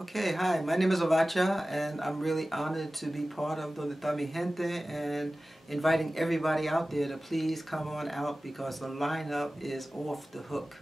Okay, hi, my name is Avotcja and I'm really honored to be part of Donde Está Gente and inviting everybody out there to please come on out because the lineup is off the hook.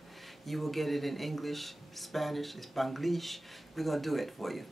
You will get it in English, Spanish, Spanglish. We're going to do it for you.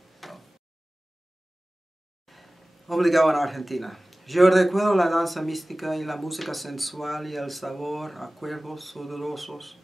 Obligado en Argentina. Yo recuerdo la danza mística y la música sensual y el sabor a cuervos sudorosos.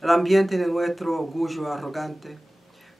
El ambiente de nuestro orgullo arrogante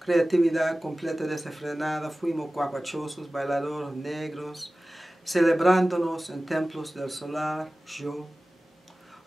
creatividad completa desenfrenada, fuimos guapachosos, bailadores negros, celebrándonos en templos del solar, yo,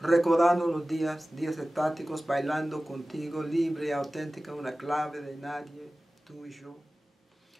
recordando los días, días estáticos, bailando contigo, libre y auténtica, una clave de nadie, tú y yo,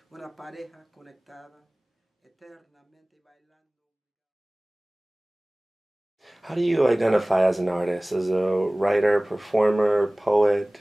una pareja conectada, eternamente bailando. How do you identify as an artist? As a writer, performer, poet,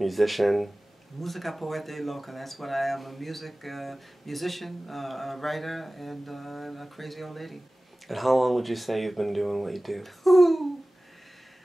musician? Música poeta y loca. That's what I am. A music uh, musician, uh, a writer, and uh, a crazy old lady. And how long would you say you've been doing what you do?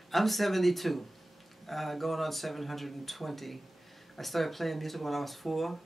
I'm 72, uh, going on 720. I started playing music when I was four,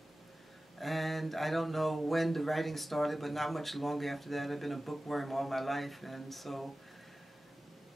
and I don't know when the writing started, but not much longer after that. I've been a bookworm all my life, and so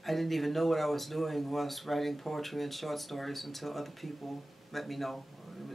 I didn't even know what I was doing was writing poetry and short stories until other people let me know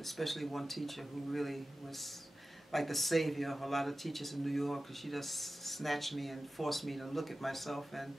especially one teacher who really was like the savior of a lot of teachers in New York. She just snatched me and forced me to look at myself and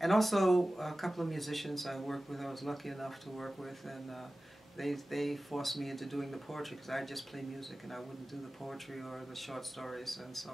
and also a couple of musicians I worked with. I was lucky enough to work with, and uh, they they forced me into doing the poetry because I just play music and I wouldn't do the poetry or the short stories, and so.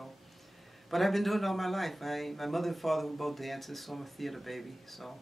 But I've been doing it all my life. I, my mother and father were both dancers, so I'm a theater baby. So.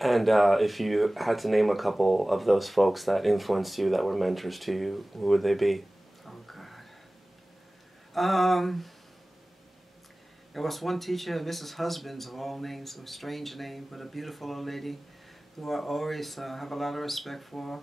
And uh, if you had to name a couple of those folks that influenced you, that were mentors to you, who would they be? Oh God. Um, there was one teacher, Mrs. Husbands of all names, a strange name, but a beautiful old lady, who I always uh, have a lot of respect for.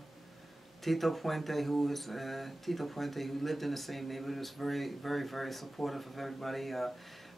Tito Puente, who is uh, Tito Puente, who lived in the same neighborhood, was very, very, very supportive of everybody. Uh,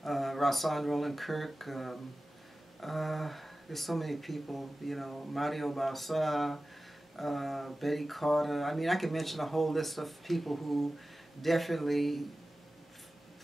uh, Rahsaan Roland Kirk. Um, uh, there's so many people, you know, Mario Bauza, uh, Betty Carter. I mean, I can mention a whole list of people who definitely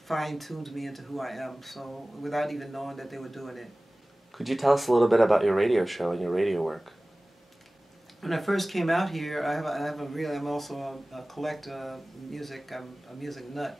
fine-tuned me into who I am, so without even knowing that they were doing it. Could you tell us a little bit about your radio show and your radio work? When I first came out here, I have a, I have a really, I'm also a, a collector of music, I'm a music nut.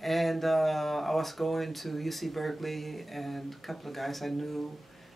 And uh, I was going to UC Berkeley and a couple of guys I knew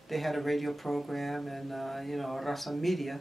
they had a radio program and uh, you know Raza Media,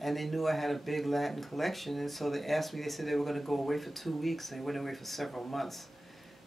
and they knew I had a big Latin collection, and so they asked me. They said they were going to go away for two weeks. They went away for several months,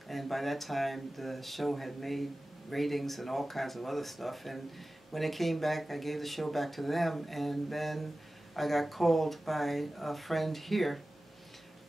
and by that time the show had made ratings and all kinds of other stuff. And when they came back, I gave the show back to them, and then I got called by a friend here.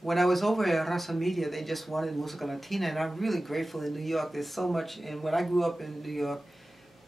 When I was over at Raza Media, they just wanted Musica Latina, and I'm really grateful in New York. There's so much, and when I grew up in New York,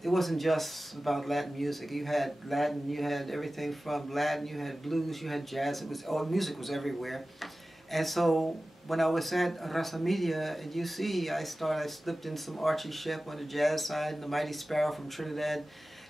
it wasn't just about Latin music. You had Latin, you had everything from Latin, you had blues, you had jazz. It was all music was everywhere, and so when I was at Raza Media at UC, I started. I slipped in some Archie Shepp on the jazz side, and the Mighty Sparrow from Trinidad,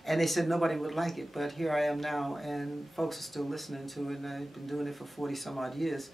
and they said nobody would like it, but here I am now, and folks are still listening to it, and I've been doing it for forty some odd years.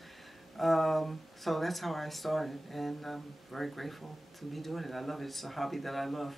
Um, so that's how I started, and I'm very grateful to be doing it. I love it. It's a hobby that I love.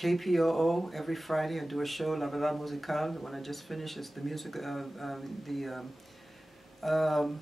KPOO every Friday. I do a show, La Verdad Musical. The one I just finished is the music, uh, um, the um, um,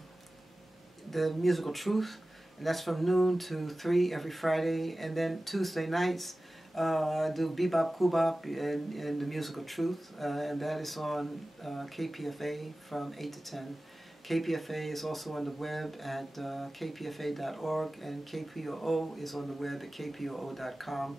the musical truth, and that's from noon to three every Friday. And then Tuesday nights, uh, I do bebop, cubop, and, and the musical truth, uh, and that is on uh, KPFA from eight to ten. KPFA is also on the web at uh, kpfa.org, and KPOO is on the web at kpoo.com.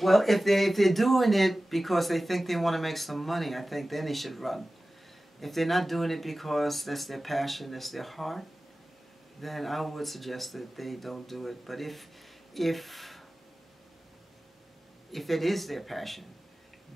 Well, if they if they're doing it because they think they want to make some money, I think then they should run. If they're not doing it because that's their passion, that's their heart, then I would suggest that they don't do it. But if if if it is their passion,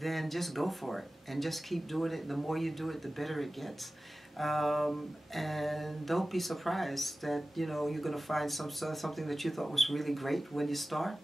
then just go for it and just keep doing it. The more you do it, the better it gets. Um, and don't be surprised that you know you're going to find some something that you thought was really great when you start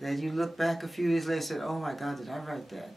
that you look back a few years later and said, oh my God, did I write that?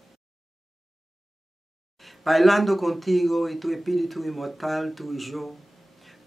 bailando contigo y tu espíritu inmortal, tú y yo.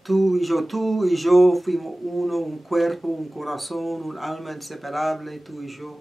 Tú y yo, tú y yo fuimos uno, un cuerpo, un corazón, un alma inseparable, tú y yo.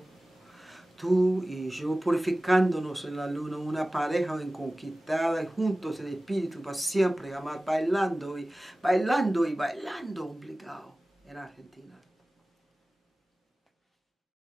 Tú y yo purificándonos en la luna, una pareja inconquistada y juntos en espíritu para siempre amar, bailando y bailando y bailando obligado en Argentina.